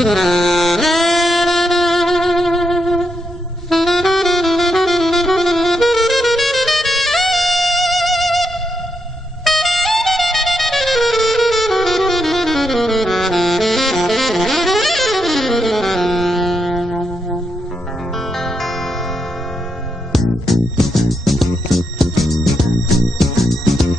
아름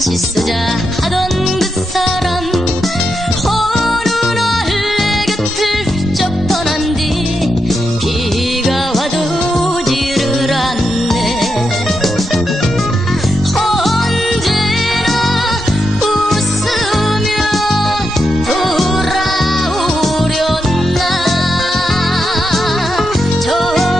just a, I don't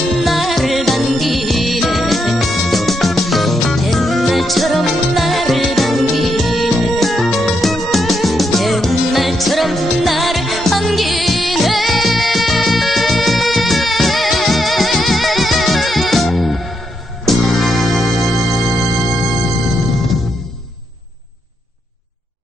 you.